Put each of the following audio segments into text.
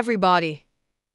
everybody.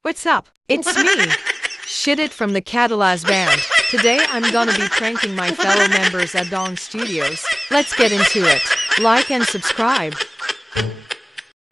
What's up? It's me, Shit It from the Catillaz Band. Today I'm gonna be pranking my fellow members at Dong Studios. Let's get into it. Like and subscribe.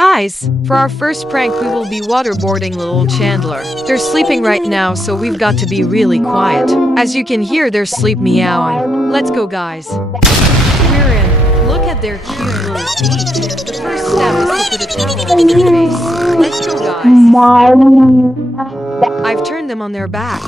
Guys, for our first prank we will be waterboarding little Chandler. They're sleeping right now, so we've got to be really quiet. As you can hear, they're sleep meowing. Let's go, guys. We're in. Look at their cute little feet. The first step is to put a towel over their face. Let's go, guys. I've turned them on their back.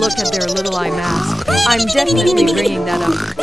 Look at their little eye mask. I'm definitely bringing that up.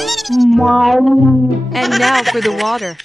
And now for the water.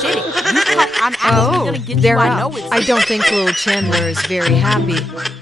Shit it. You cut. I'm Oh, gonna get they're you. I know it's. I don't think little Chandler is very happy.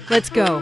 Let's go.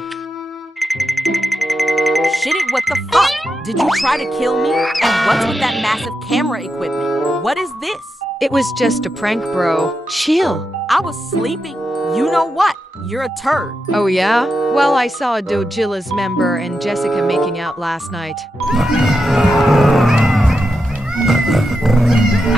Shit it. What the fuck? Did you try to kill me? And what's with that massive camera equipment? What is this? It was just a prank, bro. Chill. I was sleeping. You know what? You're a turd. Oh yeah? Well, I saw a Dojilla's member and Jessica making out last night.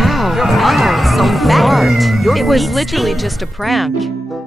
Ow. Your mother is so fat. It was literally just a prank.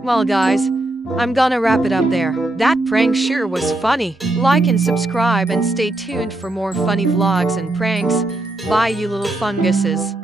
Well, guys, I'm gonna wrap it up there. That prank sure was funny. Like and subscribe and stay tuned for more funny vlogs and pranks. Bye, you little funguses.